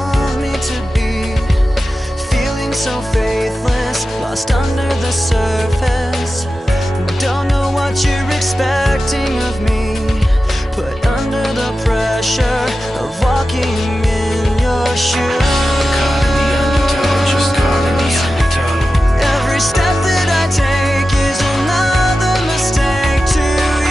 want me to be. Feeling so faithless, lost under the surface. Don't know